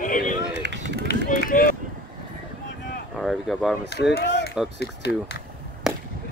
All right, we got bottom of six, up six two.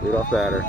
Lead off batter.